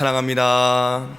사랑합니다.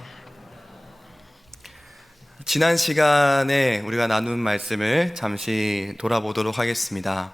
지난 시간에 우리가 나눈 말씀을 잠시 돌아보도록 하겠습니다.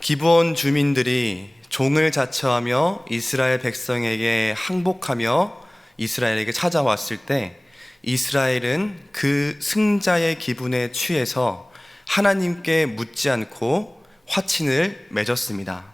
기본 주민들이 종을 자처하며 이스라엘 백성에게 항복하며 이스라엘에게 찾아왔을 때 이스라엘은 그 승자의 기분에 취해서 하나님께 묻지 않고 화친을 맺었습니다.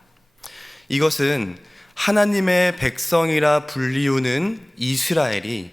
이것은 하나님의 백성이라 불리우는 이스라엘이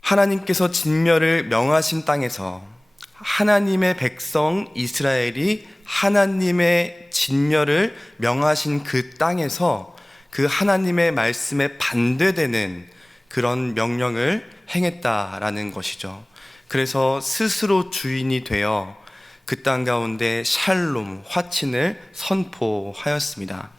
하나님께서 진멸을 명하신 땅에서 하나님의 백성 이스라엘이 하나님의 진멸을 명하신 그 땅에서 그 하나님의 말씀에 반대되는 그런 명령을 행했다라는 것이죠. 그래서 스스로 주인이 되어 그 땅 가운데 샬롬, 화친을 선포하였습니다.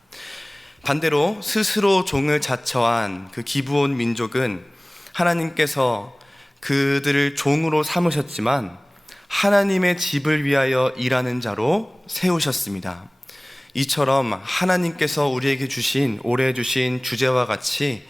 반대로 스스로 종을 자처한 그 기부온 민족은 하나님께서 그들을 종으로 삼으셨지만 하나님의 집을 위하여 일하는 자로 세우셨습니다. 이처럼 하나님께서 우리에게 주신 올해 주신 주제와 같이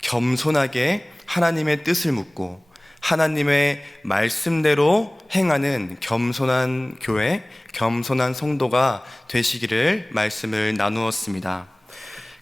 겸손하게 하나님의 뜻을 묻고 하나님의 말씀대로 행하는 겸손한 교회, 겸손한 성도가 되시기를 말씀을 나누었습니다.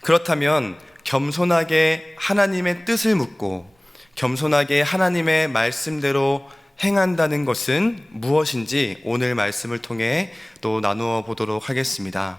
그렇다면 겸손하게 하나님의 뜻을 묻고 겸손하게 하나님의 말씀대로 행한다는 것은 무엇인지 오늘 말씀을 통해 또 나누어 보도록 하겠습니다.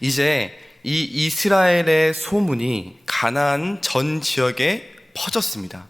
이제 이 이스라엘의 소문이 가나안 전 지역에 퍼졌습니다.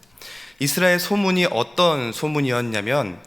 이스라엘 소문이 어떤 소문이었냐면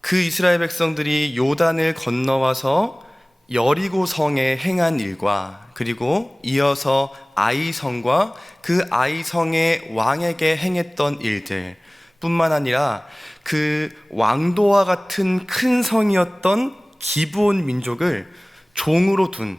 그 이스라엘 백성들이 요단을 건너와서 여리고 성에 행한 일과 그리고 이어서 아이성과 그 아이성의 왕에게 행했던 일들 뿐만 아니라 그 왕도와 같은 큰 성이었던 기브온 민족을 종으로 둔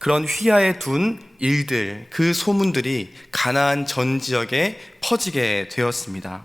그런 휘하에 둔 일들 그 소문들이 가나안 전 지역에 퍼지게 되었습니다.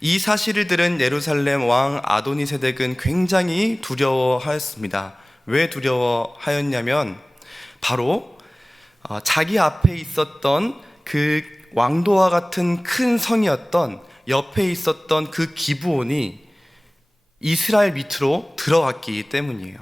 이 사실을 들은 예루살렘 왕 아도니세덱은 굉장히 두려워하였습니다. 왜 두려워하였냐면 바로 어, 자기 앞에 있었던 그 왕도와 같은 큰 성이었던 옆에 있었던 그 기부온이 이스라엘 밑으로 들어왔기 때문이에요.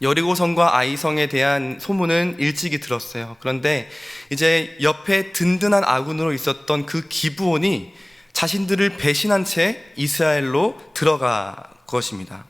여리고성과 아이성에 대한 소문은 일찍이 들었어요. 그런데 이제 옆에 든든한 아군으로 있었던 그 기부온이 자신들을 배신한 채 이스라엘로 들어가 것입니다.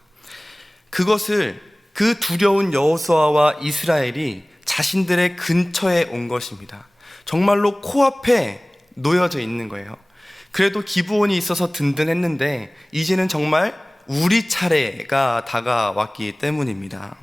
그것을 그 두려운 여호수아와 이스라엘이 자신들의 근처에 온 것입니다. 정말로 코앞에 놓여져 있는 거예요. 그래도 기부원이 있어서 든든했는데 이제는 정말 우리 차례가 다가왔기 때문입니다.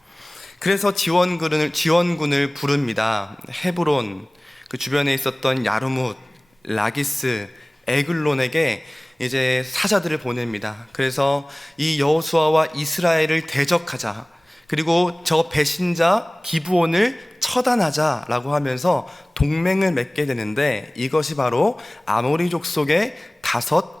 그래서 지원군을 지원군을 부릅니다. 헤브론 그 주변에 있었던 야르뭇, 라기스, 에글론에게 이제 사자들을 보냅니다. 그래서 이 여호수아와 이스라엘을 대적하자. 그리고 저 배신자 기부온을 처단하자라고 하면서 동맹을 맺게 되는데 이것이 바로 아모리족 속의 다섯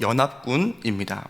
연합군입니다.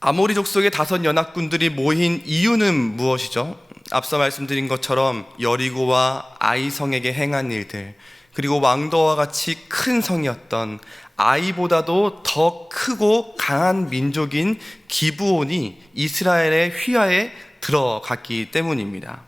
아모리족 속의 다섯 연합군들이 모인 이유는 무엇이죠? 앞서 말씀드린 것처럼 여리고와 아이성에게 행한 일들, 그리고 왕도와 같이 큰 성이었던 아이보다도 더 크고 강한 민족인 기부온이 이스라엘의 휘하에 들어갔기 때문입니다.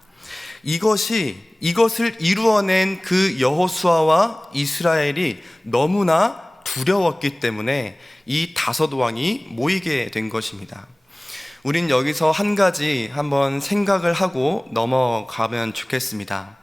이것이 이것을 이루어낸 그 여호수아와 이스라엘이 너무나 두려웠기 때문에 이 다섯 왕이 모이게 된 것입니다. 우린 여기서 한 가지 한번 생각을 하고 넘어가면 좋겠습니다.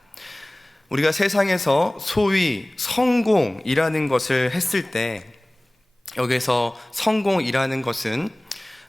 우리가 세상에서 소위 성공이라는 것을 했을 때 여기서 성공이라는 것은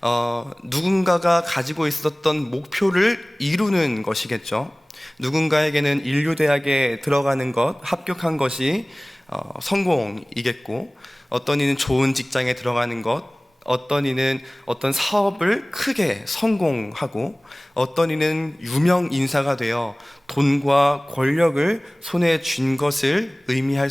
어, 누군가가 가지고 있었던 목표를 이루는 것이겠죠. 누군가에게는 인류 대학에 들어가는 것, 합격한 것이 어, 성공이겠고, 어떤 이는 좋은 직장에 들어가는 것, 어떤 이는 어떤 사업을 크게 성공하고, 어떤 이는 유명 인사가 되어 돈과 권력을 손에 쥔 것을 의미할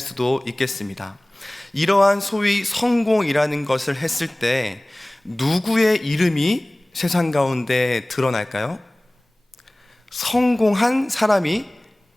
수도 있겠습니다. 이러한 소위 성공이라는 것을 했을 때 누구의 이름이 세상 가운데 드러날까요? 성공한 사람이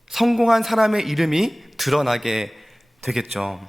성공한 사람의 이름이 드러나게 되겠죠.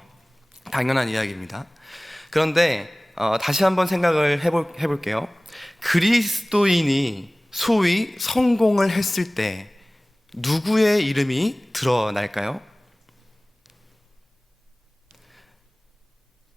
당연한 이야기입니다. 그런데 어, 다시 한번 생각을 해볼, 해볼게요. 그리스도인이 소위 성공을 했을 때 누구의 이름이 드러날까요?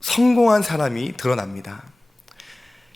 성공한 사람이 드러납니다.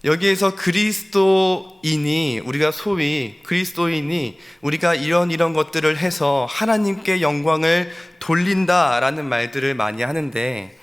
여기에서 그리스도인이 우리가 소위 그리스도인이 우리가 이런 이런 것들을 해서 하나님께 영광을 돌린다라는 말들을 많이 하는데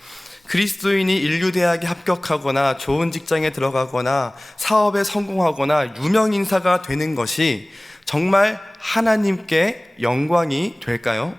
그리스도인이 인류 대학에 합격하거나 좋은 직장에 들어가거나 사업에 성공하거나 유명 인사가 되는 것이 정말 하나님께 영광이 될까요?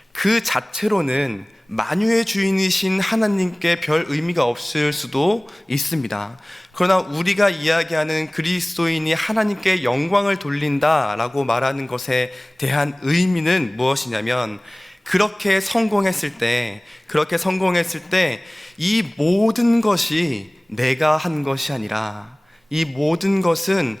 그 자체로는 만유의 주인이신 하나님께 별 의미가 없을 수도 있습니다. 그러나 우리가 이야기하는 그리스도인이 하나님께 영광을 돌린다라고 말하는 것에 대한 의미는 무엇이냐면 그렇게 성공했을 때, 그렇게 성공했을 때 이 모든 것이 내가 한 것이 아니라 이 모든 것은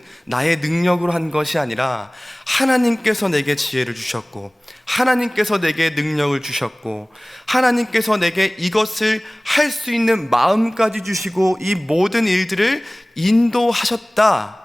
나의 능력으로 한 것이 아니라 하나님께서 내게 지혜를 주셨고 하나님께서 내게 능력을 주셨고 하나님께서 내게 이것을 할 수 있는 마음까지 주시고 이 모든 일들을 인도하셨다.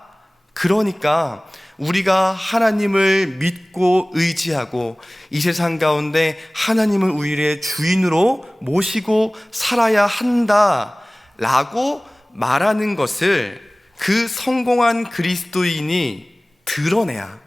그러니까 우리가 하나님을 믿고 의지하고 이 세상 가운데 하나님을 우리의 주인으로 모시고 살아야 한다. 라고 말하는 것을 그 성공한 그리스도인이 드러내야,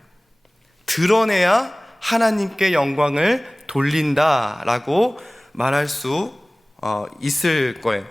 드러내야 하나님께 영광을 돌린다 라고 말할 수 어, 있을 거예요.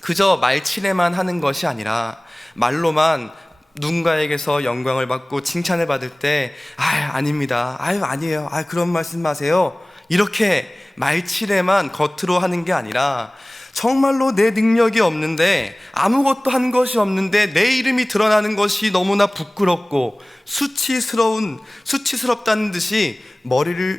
그저 말치레만 하는 것이 아니라 말로만 누군가에게서 영광을 받고 칭찬을 받을 때, 아, 아닙니다. 아유, 아니에요. 아, 그런 말씀 마세요. 이렇게 말치레만 겉으로 하는 게 아니라 정말로 내 능력이 없는데 아무것도 한 것이 없는데 내 이름이 드러나는 것이 너무나 부끄럽고 수치스러운 수치스럽다는 듯이 머리를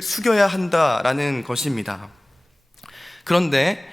숙여야 한다라는 것입니다. 그런데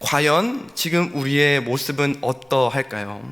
과연 지금 우리의 모습은 어떠할까요?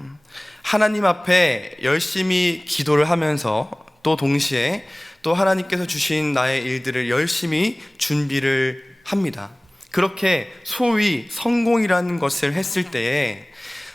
하나님 앞에 열심히 기도를 하면서 또 동시에 또 하나님께서 주신 나의 일들을 열심히 준비를 합니다. 그렇게 소위 성공이라는 것을 했을 때에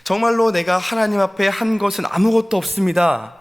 정말로 내가 하나님 앞에 한 것은 아무것도 없습니다.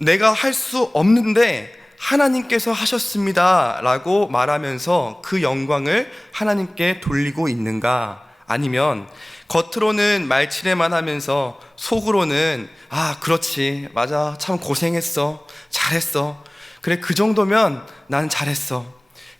내가 할 수 없는데 하나님께서 하셨습니다. 라고 말하면서 그 영광을 하나님께 돌리고 있는가? 아니면 겉으로는 말치레만 하면서 속으로는 아, 그렇지. 맞아. 참 고생했어. 잘했어. 그래, 그 정도면 난 잘했어.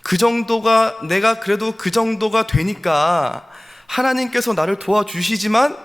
그 정도가, 내가 그래도 그 정도가 되니까 하나님께서 나를 도와주시지만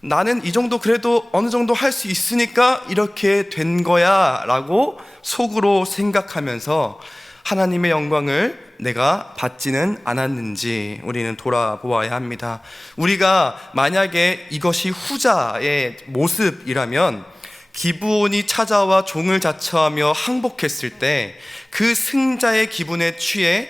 나는 이 정도 그래도 어느 정도 할 수 있으니까 이렇게 된 거야 라고 속으로 생각하면서 하나님의 영광을 내가 받지는 않았는지 우리는 돌아보아야 합니다. 우리가 만약에 이것이 후자의 모습이라면 기분이 찾아와 종을 자처하며 항복했을 때 그 승자의 기분에 취해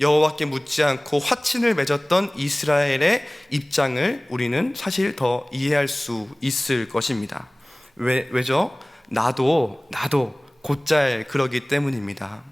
여호와께 묻지 않고 화친을 맺었던 이스라엘의 입장을 우리는 사실 더 이해할 수 있을 것입니다. 왜, 왜죠? 나도, 나도 곧잘 그러기 때문입니다.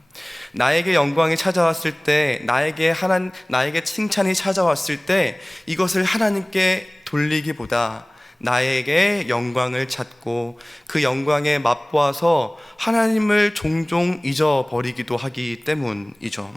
나에게 영광이 찾아왔을 때, 나에게 하나, 나에게 칭찬이 찾아왔을 때, 이것을 하나님께 돌리기보다 나에게 영광을 찾고 그 영광에 맛보아서 하나님을 종종 잊어버리기도 하기 때문이죠.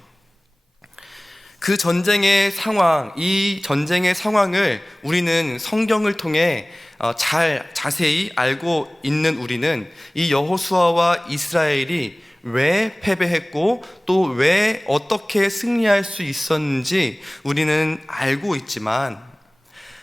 그 전쟁의 상황, 이 전쟁의 상황을 우리는 성경을 통해 어, 잘 자세히 알고 있는 우리는 이 여호수아와 이스라엘이 왜 패배했고 또 왜 어떻게 승리할 수 있었는지 우리는 알고 있지만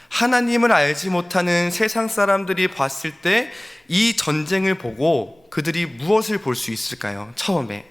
하나님을 알지 못하는 세상 사람들이 봤을 때 이 전쟁을 보고 그들이 무엇을 볼 수 있을까요? 처음에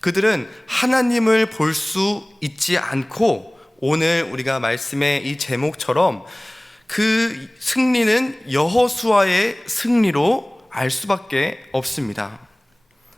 그들은 하나님을 볼 수 있지 않고 오늘 우리가 말씀의 이 제목처럼 그 승리는 여호수아의 승리로 알 수밖에 없습니다.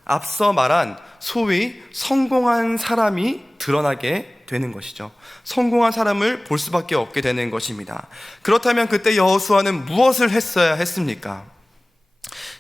앞서 말한 소위 성공한 사람이 드러나게 되는 것이죠. 성공한 사람을 볼 수밖에 없게 되는 것입니다. 그렇다면 그때 여호수아는 무엇을 했어야 했습니까?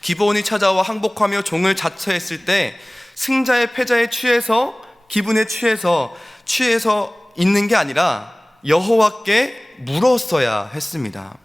기본이 찾아와 항복하며 종을 자처했을 때 승자의 패자에 취해서 기분에 취해서 취해서 있는 게 아니라 여호와께 물었어야 했습니다.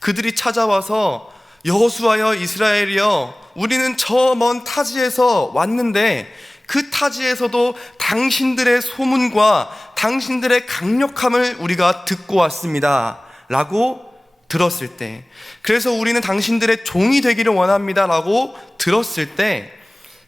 그들이 찾아와서 여호수아여 이스라엘이여 우리는 저 먼 타지에서 왔는데 그 타지에서도 당신들의 소문과 당신들의 강력함을 우리가 듣고 왔습니다. 라고 들었을 때, 그래서 우리는 당신들의 종이 되기를 원합니다. 라고 들었을 때,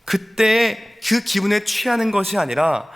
그때 그 기분에 취하는 것이 아니라,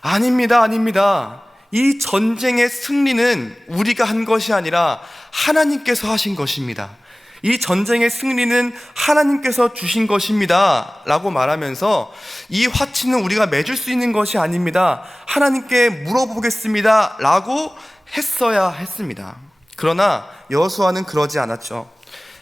아닙니다, 아닙니다. 이 전쟁의 승리는 우리가 한 것이 아니라 하나님께서 하신 것입니다. 이 전쟁의 승리는 하나님께서 주신 것입니다. 라고 말하면서 이 화치는 우리가 맺을 수 있는 것이 아닙니다. 하나님께 물어보겠습니다. 라고 했어야 했습니다. 그러나 여호수아는 그러지 않았죠.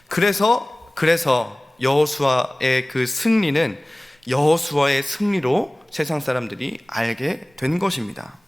그래서 그래서 여호수아의 그 승리는 여호수아의 승리로 세상 사람들이 알게 된 것입니다.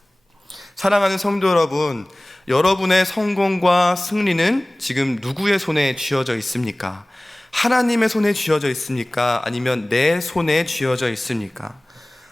사랑하는 성도 여러분, 여러분의 성공과 승리는 지금 누구의 손에 쥐어져 있습니까? 하나님의 손에 쥐어져 있습니까? 아니면 내 손에 쥐어져 있습니까?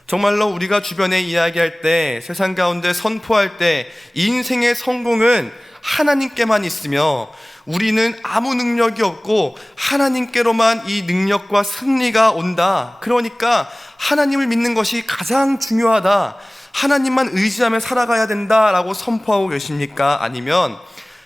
정말로 우리가 주변에 이야기할 때, 세상 가운데 선포할 때, 인생의 성공은 하나님께만 있으며, 우리는 아무 능력이 없고, 하나님께로만 이 능력과 승리가 온다. 그러니까 하나님을 믿는 것이 가장 중요하다. 하나님만 의지하며 살아가야 된다라고 선포하고 계십니까? 아니면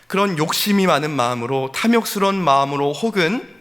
그런 욕심이 많은 마음으로 탐욕스러운 마음으로 혹은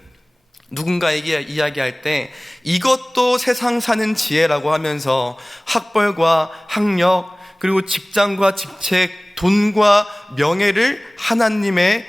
누군가에게 이야기할 때 이것도 세상 사는 지혜라고 하면서 학벌과 학력 그리고 직장과 직책 돈과 명예를 하나님의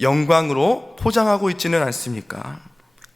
영광으로 포장하고 있지는 않습니까?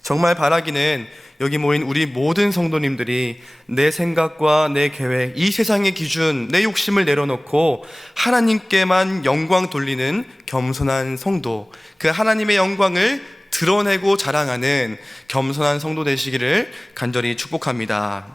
정말 바라기는 여기 모인 우리 모든 성도님들이 내 생각과 내 계획, 이 세상의 기준, 내 욕심을 내려놓고 하나님께만 영광 돌리는 겸손한 성도, 그 하나님의 영광을 드러내고 자랑하는 겸손한 성도 되시기를 간절히 축복합니다.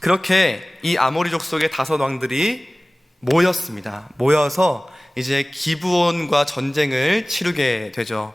그렇게 이 아모리족 속의 다섯 왕들이 모였습니다. 모여서 이제 기부원과 전쟁을 치르게 되죠.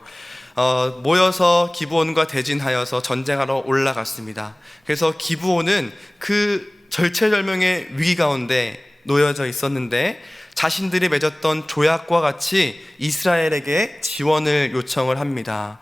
어, 모여서 기부원과 대진하여서 전쟁하러 올라갔습니다. 그래서 기부원은 그 절체절명의 위기 가운데 놓여져 있었는데 자신들이 맺었던 조약과 같이 이스라엘에게 지원을 요청을 합니다.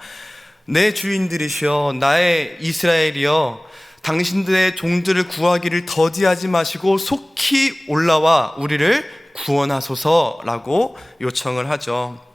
내 주인들이시여 나의 이스라엘이여 당신들의 종들을 구하기를 더디하지 마시고 속히 올라와 우리를 구원하소서라고 요청을 하죠.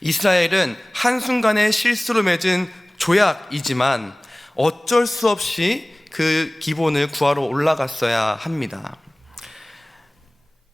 이스라엘은 한순간에 실수로 맺은 조약이지만 어쩔 수 없이 그 기본을 구하러 올라갔어야 합니다.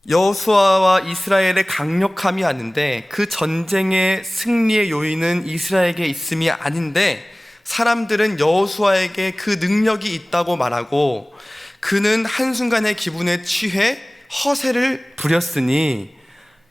여호수아와 이스라엘의 강력함이 아닌데 그 전쟁의 승리의 요인은 이스라엘에게 있음이 아닌데 사람들은 여호수아에게 그 능력이 있다고 말하고 그는 한순간의 기분에 취해 허세를 부렸으니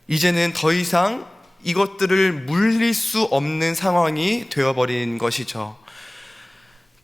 이제는 더 이상 이것들을 물릴 수 없는 상황이 되어버린 것이죠.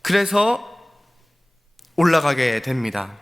그래서 올라가게 됩니다.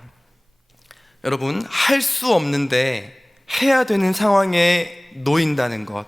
여러분, 할 수 없는데 해야 되는 상황에 놓인다는 것.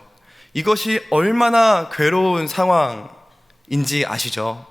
이것이 얼마나 괴로운 상황인지 아시죠?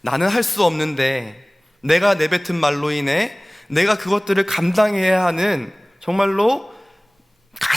나는 할 수 없는데 내가 내뱉은 말로 인해 내가 그것들을 감당해야 하는 정말로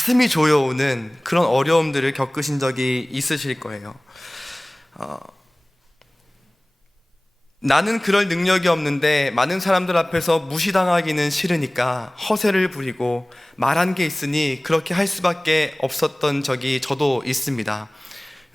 가슴이 조여오는 그런 어려움들을 겪으신 적이 있으실 거예요. 어, 나는 그럴 능력이 없는데 많은 사람들 앞에서 무시당하기는 싫으니까 허세를 부리고 말한 게 있으니 그렇게 할 수밖에 없었던 적이 저도 있습니다.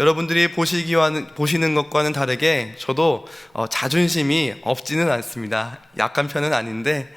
여러분들이 보시기와는, 보시는 것과는 다르게 저도 어, 자존심이 없지는 않습니다. 약한 편은 아닌데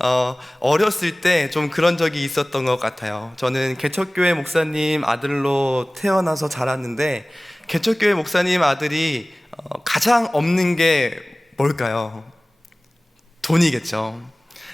어, 어렸을 때 좀 그런 적이 있었던 것 같아요. 저는 개척교회 목사님 아들로 태어나서 자랐는데 개척교회 목사님 아들이 어, 가장 없는 게 뭘까요? 돈이겠죠.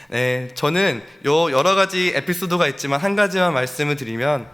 네, 저는 요 여러 가지 에피소드가 있지만 한 가지만 말씀을 드리면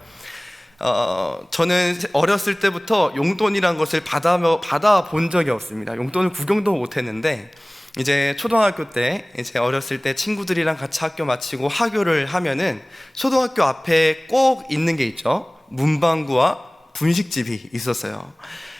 어, 저는 어렸을 때부터 용돈이란 것을 받아 받아 본 적이 없습니다. 용돈을 구경도 못 했는데 이제 초등학교 때 이제 어렸을 때 친구들이랑 같이 학교 마치고 하교를 하면은 초등학교 앞에 꼭 있는 게 있죠. 문방구와 분식집이 있었어요.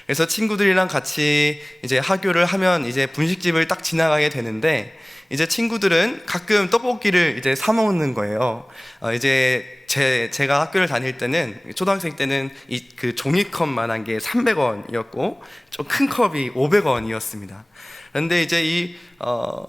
그래서 친구들이랑 같이 이제 하교를 하면 이제 분식집을 딱 지나가게 되는데 이제 친구들은 가끔 떡볶이를 이제 사 먹는 거예요. 어, 이제 제 제가 학교를 다닐 때는 초등학생 때는 이 그 종이컵만한 게 300원이었고 좀 큰 컵이 500원이었습니다. 그런데 이제 이 어,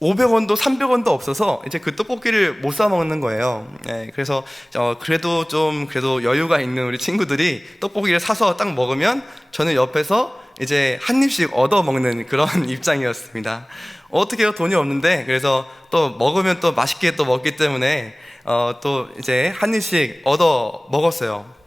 500원도 300원도 없어서 이제 그 떡볶이를 못 사 먹는 거예요. 네, 그래서 어, 그래도 좀 그래도 여유가 있는 우리 친구들이 떡볶이를 사서 딱 먹으면 저는 옆에서 이제 한 입씩 얻어 먹는 그런 입장이었습니다. 어떻게 해요? 돈이 없는데 그래서 또 먹으면 또 맛있게 또 먹기 때문에 어, 또 이제 한 입씩 얻어 먹었어요.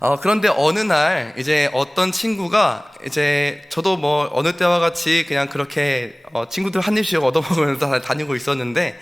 어, 그런데 어느 날 이제 어떤 친구가 이제 저도 뭐 어느 때와 같이 그냥 그렇게 어, 친구들 한 입씩 얻어먹으면서 다니고 있었는데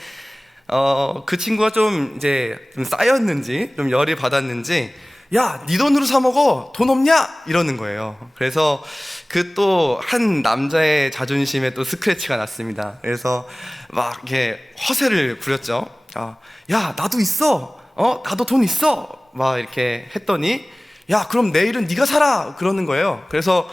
어, 그 친구가 좀 이제 좀 쌓였는지 좀 열이 받았는지 야, 네 돈으로 사 먹어. 돈 없냐? 이러는 거예요. 그래서 그 또 한 남자의 자존심에 또 스크래치가 났습니다. 그래서 막 이렇게 허세를 부렸죠. 아, 야, 나도 있어. 어, 나도 돈 있어. 막 이렇게 했더니 야, 그럼 내일은 네가 사라. 그러는 거예요. 그래서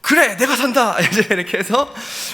그래, 내가 산다. 이렇게 해서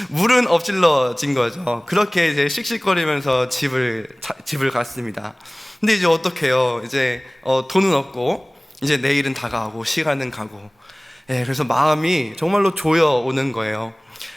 물은 엎질러진 거죠. 그렇게 이제 씩씩거리면서 집을 자- 집을 갔습니다. 근데 이제 어떡해요? 이제 어, 돈은 없고 이제 내일은 다가오고 시간은 가고. 예, 그래서 마음이 정말로 조여 오는 거예요.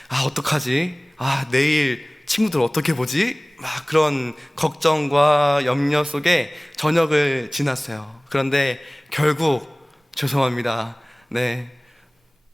아, 어떡하지? 아, 내일 친구들 어떻게 보지? 막 그런 걱정과 염려 속에 저녁을 지났어요. 그런데 결국 죄송합니다. 네.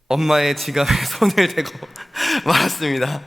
엄마의 지갑에 손을 대고 말았습니다.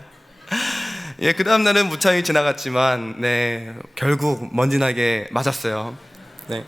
예, 그 다음 날은 무창이 지나갔지만, 네, 결국 먼지나게 맞았어요. 네.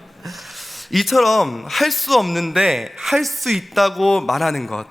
이처럼 할 수 없는데 할 수 있다고 말하는 것.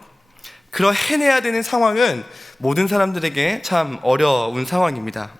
그러 해내야 되는 상황은 모든 사람들에게 참 어려운 상황입니다.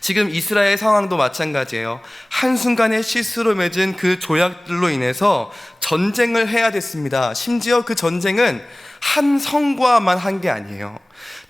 지금 이스라엘 상황도 마찬가지예요. 한순간의 실수로 맺은 그 조약들로 인해서 전쟁을 해야 됐습니다. 심지어 그 전쟁은 한 성과만 한 게 아니에요.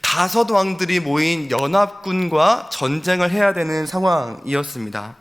다섯 왕들이 모인 연합군과 전쟁을 해야 되는 상황이었습니다.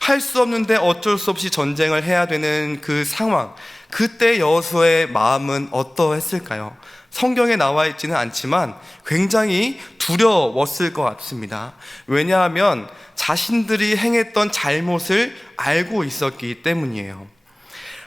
할 수 없는데 어쩔 수 없이 전쟁을 해야 되는 그 상황. 그때 여호수아의 마음은 어떠했을까요? 성경에 나와 있지는 않지만 굉장히 두려웠을 것 같습니다. 왜냐하면 자신들이 행했던 잘못을 알고 있었기 때문이에요.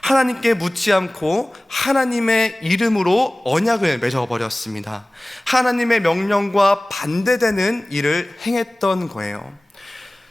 하나님께 묻지 않고 하나님의 이름으로 언약을 맺어버렸습니다. 하나님의 명령과 반대되는 일을 행했던 거예요.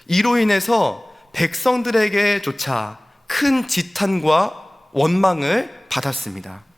이로 인해서 백성들에게조차 큰 지탄과 원망을 받았습니다.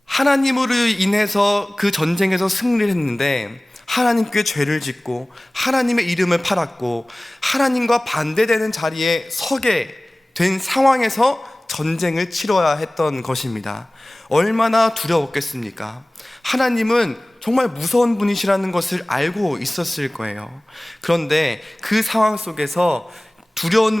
하나님으로 인해서 그 전쟁에서 승리를 했는데 하나님께 죄를 짓고 하나님의 이름을 팔았고 하나님과 반대되는 자리에 서게 된 상황에서 전쟁을 치러야 했던 것입니다. 얼마나 두려웠겠습니까? 하나님은 정말 무서운 분이시라는 것을 알고 있었을 거예요. 그런데 그 상황 속에서 두려운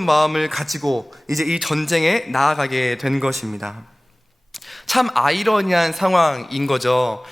마음을 가지고 이제 이 전쟁에 나아가게 된 것입니다. 참 아이러니한 상황인 거죠.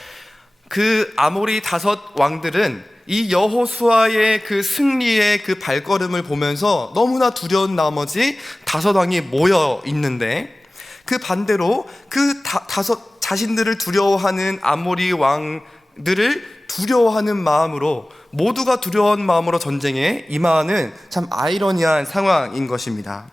그 아모리 다섯 왕들은 이 여호수아의 그 승리의 그 발걸음을 보면서 너무나 두려운 나머지 다섯 왕이 모여 있는데 그 반대로 그 다, 다섯 자신들을 두려워하는 아모리 왕들을 두려워하는 마음으로 모두가 두려운 마음으로 전쟁에 임하는 참 아이러니한 상황인 것입니다.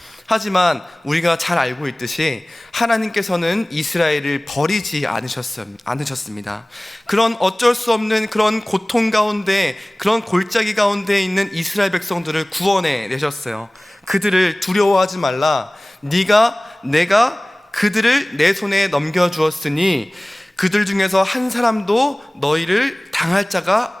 하지만 우리가 잘 알고 있듯이 하나님께서는 이스라엘을 버리지 않으셨습니다. 그런 어쩔 수 없는 그런 고통 가운데 그런 골짜기 가운데 있는 이스라엘 백성들을 구원해 내셨어요. 그들을 두려워하지 말라. 네가 내가 그들을 내 손에 넘겨 주었으니 그들 중에서 한 사람도 너희를 당할 자가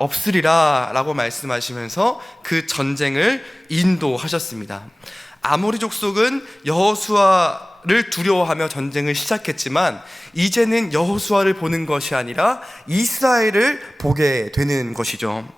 없으리라 라고 말씀하시면서 그 전쟁을 인도하셨습니다. 아모리 족속은 여호수아를 두려워하며 전쟁을 시작했지만 이제는 여호수아를 보는 것이 아니라 이스라엘을 보게 되는 것이죠.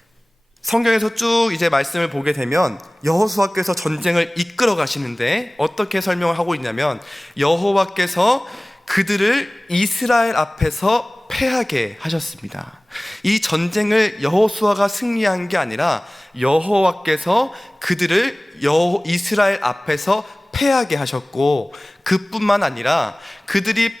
성경에서 쭉 이제 말씀을 보게 되면 여호수아께서 전쟁을 이끌어 가시는데 어떻게 설명을 하고 있냐면 여호와께서 그들을 이스라엘 앞에서 패하게 하셨습니다. 이 전쟁을 여호수아가 승리한 게 아니라 여호와께서 그들을 여 이스라엘 앞에서 패하게 하셨고 그뿐만 아니라 그들이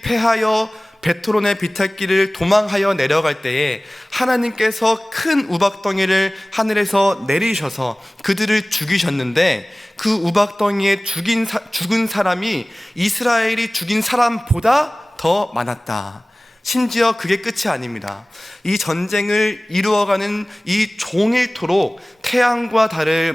패하여 베토론의 비탈길을 도망하여 내려갈 때에 하나님께서 큰 우박덩이를 하늘에서 내리셔서 그들을 죽이셨는데 그 우박덩이에 죽인 사, 죽은 사람이 이스라엘이 죽인 사람보다 더 많았다. 심지어 그게 끝이 아닙니다. 이 전쟁을 이루어가는 이 종일토록 태양과 달을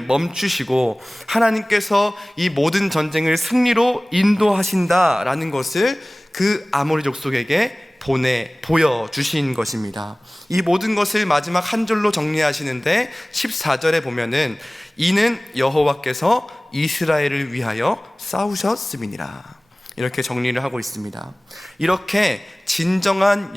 멈추시고 하나님께서 이 모든 전쟁을 승리로 인도하신다라는 것을 그 아모리 족속에게 보내 보여 주신 것입니다. 이 모든 것을 마지막 한 줄로 정리하시는데 14절에 보면은 이는 여호와께서 이스라엘을 위하여 싸우셨음이니라. 이렇게 정리를 하고 있습니다. 이렇게 진정한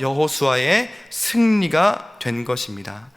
여호수아의 승리가 된 것입니다.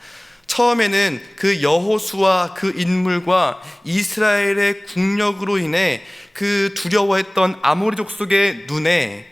처음에는 그 여호수아 그 인물과 이스라엘의 국력으로 인해 그 두려워했던 아모리 족속의 눈에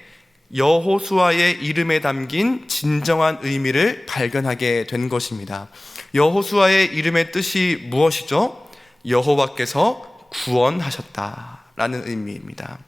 여호수아의 이름에 담긴 진정한 의미를 발견하게 된 것입니다. 여호수아의 이름의 뜻이 무엇이죠? 여호와께서 구원하셨다라는 의미입니다.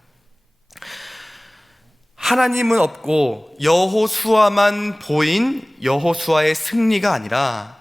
하나님은 없고 여호수아만 보인 여호수아의 승리가 아니라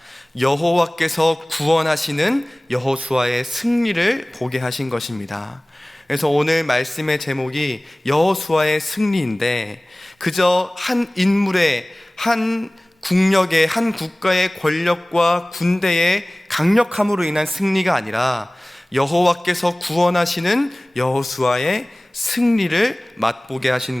여호와께서 구원하시는 여호수아의 승리를 보게 하신 것입니다. 그래서 오늘 말씀의 제목이 여호수아의 승리인데 그저 한 인물의 한 국력의 한 국가의 권력과 군대의 강력함으로 인한 승리가 아니라 여호와께서 구원하시는 여호수아의 승리를 맛보게 하신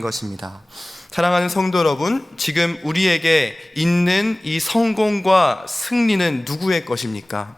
것입니다. 사랑하는 성도 여러분, 지금 우리에게 있는 이 성공과 승리는 누구의 것입니까?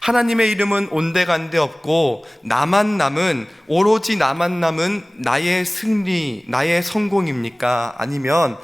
하나님의 이름은 온데간데 없고 나만 남은 오로지 나만 남은 나의 승리, 나의 성공입니까? 아니면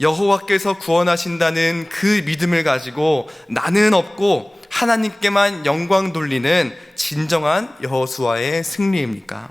여호와께서 구원하신다는 그 믿음을 가지고 나는 없고 하나님께만 영광 돌리는 진정한 여호수아의 승리입니까?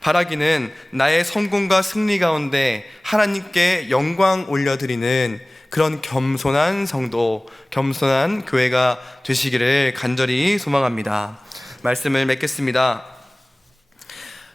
바라기는 나의 성공과 승리 가운데 하나님께 영광 올려드리는 그런 겸손한 성도, 겸손한 교회가 되시기를 간절히 소망합니다. 말씀을 맺겠습니다.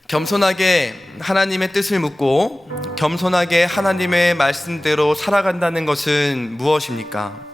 겸손하게 하나님의 뜻을 묻고 겸손하게 하나님의 말씀대로 살아간다는 것은 무엇입니까?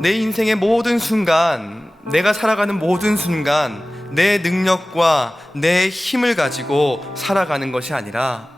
내 인생의 모든 순간, 내가 살아가는 모든 순간, 내 능력과 내 힘을 가지고 살아가는 것이 아니라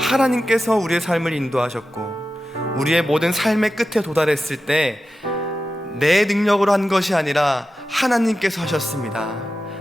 하나님께서 우리의 삶을 인도하셨고 우리의 모든 삶의 끝에 도달했을 때 내 능력으로 한 것이 아니라 하나님께서 하셨습니다.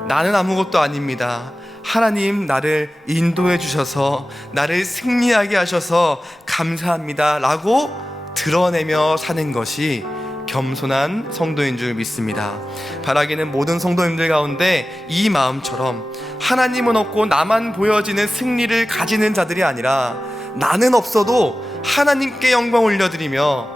나는 아무것도 아닙니다. 하나님 나를 인도해 주셔서 나를 승리하게 하셔서 감사합니다. 라고 드러내며 사는 것이 겸손한 성도인 줄 믿습니다. 바라기는 모든 성도님들 가운데 이 마음처럼 하나님은 없고 나만 보여지는 승리를 가지는 자들이 아니라 나는 없어도 하나님께 영광 올려드리며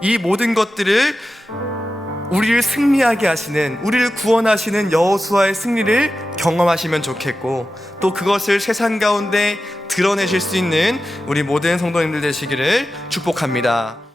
이 모든 것들을 우리를 승리하게 하시는 우리를 구원하시는 여호수아의 승리를 경험하시면 좋겠고 또 그것을 세상 가운데 드러내실 수 있는 우리 모든 성도님들 되시기를 축복합니다.